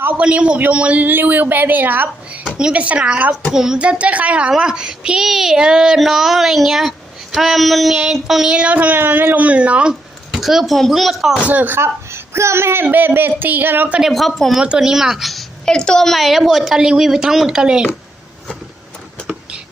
ครับวันนี้ผมจะมารีวิวแบรเบนะครับ นี่เป็นสนามครับ ผมจะจะใครถามว่า พี่เออน้องอะไรเงี้ยทำไมมันมีตรงนี้แล้วทำไมมันไม่ลงเหมือนน้อง คือผมเพิ่งมาต่อเสิร์ฟครับ เพื่อไม่ให้เบเบตีกันแล้วก็เดี๋ยวพอผมเอาตัวนี้มาเป็นตัวใหม่แล้วผมจะรีวิวไปทั้งหมดกันเลย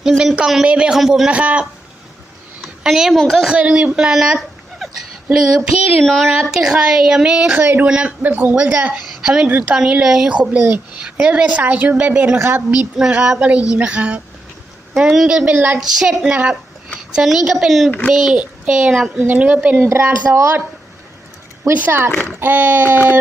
นี่เป็นกล่องเบเบของผมนะครับ อันนี้ผมก็เคยรีวิวแล้วนะหรือพี่หรือน้องนะที่ใครยังไม่เคยดูนะเป็นผมก็จะ ทำให้ดูตอนนี้เลยให้ครบเลยแล้วเป็นสายชุดเบเบนนะครับ บิดนะครับอะไรอย่างนี้นะครับนั่นก็เป็นลัดเช็ดนะครับส่วนนี้ก็เป็นเบเบนะครับส่วนนี้ก็เป็นรานซอสวิสัทแอ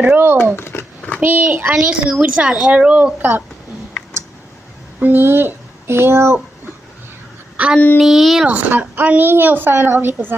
โร่มีอันนี้คือวิสัทแอโร่กับอันนี้เฮลอันนี้เหรอครับ อันนี้เฮลไซนะครับเฮลไซ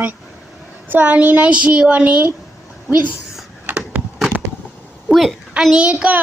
ส่วนอันนี้ในชิวอันนี้วิสวิ อันนี้ก็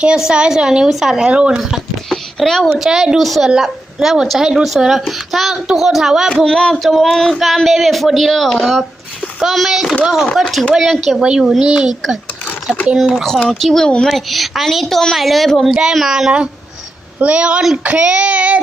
เฮลไซส่วนอันนี้วิสัทแอโร่นะครับ แล้วผมจะให้ดูส่วนลับแล้วผมจะให้ดูส่วนลับถ้าทุกคนถามว่าผมออกจากวงการเบเบโฟดีแล้วหรอครับ ก็ไม่ถือว่าผมก็ถือว่ายังเก็บไว้อยู่นี่ก็จะเป็นของที่เพื่อนผมให้อันนี้ตัวใหม่เลยผมได้มานะเลออนเครส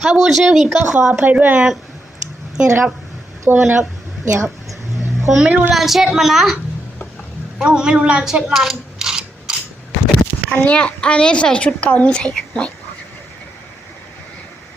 ถ้าพูดชื่อผิดก็ขออภัยด้วยนะนี่นะครับ ตัวมันครับ เดี๋ยวครับ ผมไม่รู้รานเช็ดมันนะ แล้วผมไม่รู้ร้านเช็ดมัน อันเนี้ย อันนี้ใส่ชุดเก่านี่ใส่ชุดใหม่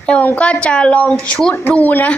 เดี๋ยวผมก็จะลองชุดดูนะ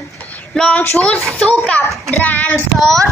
ลองชุดสู้กับรานซอส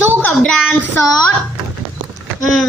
สู้กับรานซอส อืม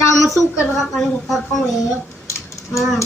จะมาสู้กันนะครับอันนี้ผมตัดกล้องแล้วอ่า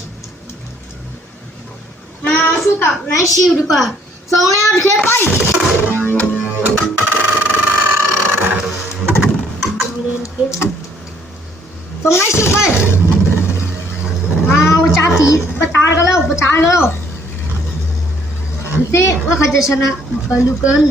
มาสู้กับไนท์ชิลดีกว่าสองแล้วเคสไป สองไหนชิลไปมาประจานทีประจานกันแล้วประจานกันแล้วดูสิว่าใครจะชนะไปดูกิน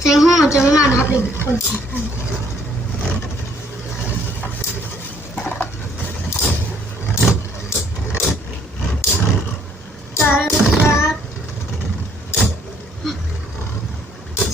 เสียงห้องจะไม่มานะครับเดี๋ยวคนสีห้อง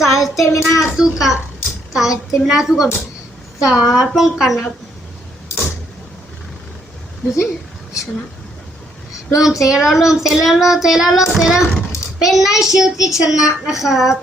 สายเตมินาสู้กับสายเตมินาสู้กับ สายป้องกันนะครับดูสิชนะเริ่มเสร็จแล้วเริ่มเสร็จแล้วเริ่มเสร็จแล้วเริ่มเสร็จแล้วเป็นนายชิวที่ชนะนะครับ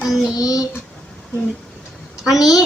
อันนี้อันนี้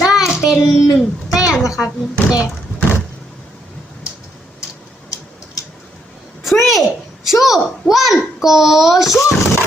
ได้เป็นหนึ่งแต้มนะครับหนึ่งแต้ม three two one go shoot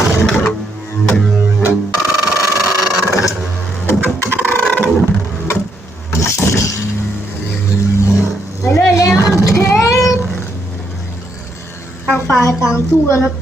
ายต่างสู้กันครับ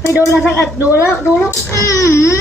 ไปโดนแล้วสักอัดโดนแล้วโดนแล้วอืม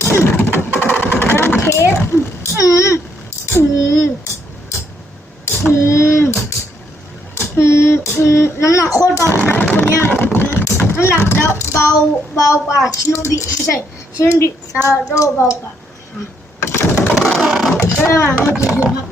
น้ำเทปอืมอืมอืมอืมอืมน้ำหนักโคตรเบาเลยนะคนเนี้ยน้ำหนักแล้วเบาเบากว่าชิโนบิไม่ใช่ชิโนบิซาโดเบากว่าก็เลยมาเมื่อกี้ชุดครับ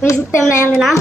มีชุดเต็มแรงเลยนะ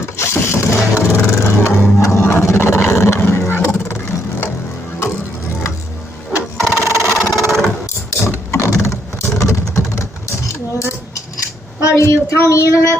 ก็รีวิวเท่านี้นะครับ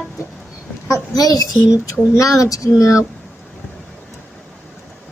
ให้เห็นชมหน้ากันจริงๆนะครับ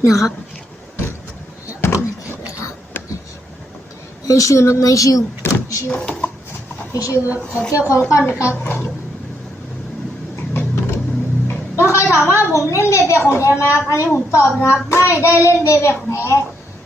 นะครับในชิวนะในชิวชิวในชิวครับขอเก็บของก่อนนะครับแล้วใครถามว่าผมเล่นเบเบของแท้ไหมครับอันนี้ผมตอบนะครับ ไม่ได้เล่นเบเบของแท้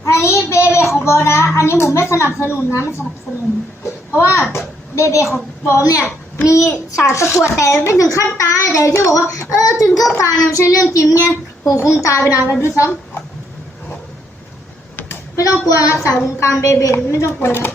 อันนี้เบเบของบอลนะ อันนี้ผมไม่สนับสนุนนะไม่สนับสนุน เพราะว่าเบเบของบอมเนี่ย มีสารตะกั่วแต่ไม่ถึงขั้นตายแต่ที่บอกว่าเออถึงขั้นตายนะไม่ใช่เรื่องจริงไงผมคงตายไปนานแล้วด้วยซ้ำไม่ต้องกลัวรับสาวงการเบเบไม่ต้องกลัวครับ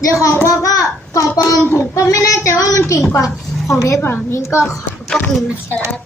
เดี๋ยวของปอก็ของปลอมผมก็ไม่แน่ใจว่ามันเก่งกว่าของเทปหรือนี้ก็ขอก็อื่นนะครับ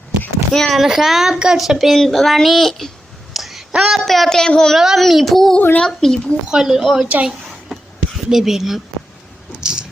เนี่ยนะครับก็จะเป็นประมาณนี้แล้วก็เตียวเตียงผมแล้วก็มีผู้นะครับมีผู้คอยเลยโอ้ยใจเบเบนะครับ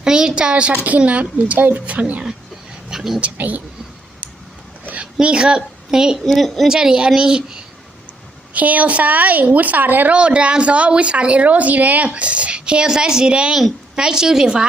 อันนี้จะชัดขึ้นนะมันจะดูฝั่งนี้ยนะฝั่งนี้จะไปเห็นนี่ครับนี่นี่ใช่ดิอันนี้เฮลซ้ายวิสาดเอโร่ดานซอวิสาดเอโร่สีแดงเฮลซ้ายสีแดงไนท์ชิลสีฟ้า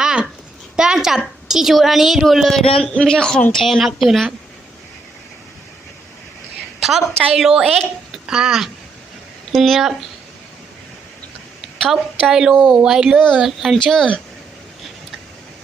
ด้านจับที่ชุดอันนี้ดูเลยนะไม่ใช่ของแท้นะครับดูนะท็อปไจโรเอ็กอ่าอันนี้ครับท็อปไจโรไวเลอร์ลันเชอร์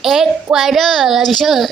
เอ็กไวเดอร์ลันเชอร์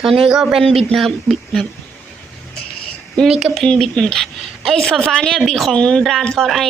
ตอนนี้ก็เป็นบิดนะบิดนะนี่ก็เป็นบิดเหมือนกันไอ้ฟ้าฟ้าๆเนี่ยบิดของรานซอดไอ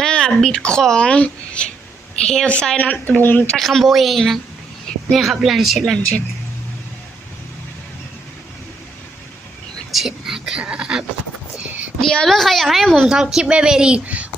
นั่นแหละบิดของเฮลไซนะครับแต่ผมจะคัมโบเองนะเนี่ยครับลันเช็ดลันเช็ดลันเช็ดนะครับเดี๋ยวถ้าใครอยากให้ผมทำคลิปเบเบดี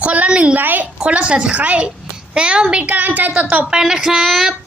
คนละหนึ่งไลค์คนละสับสไครต์ แล้วเป็นกำลังใจต่อๆไปนะครับ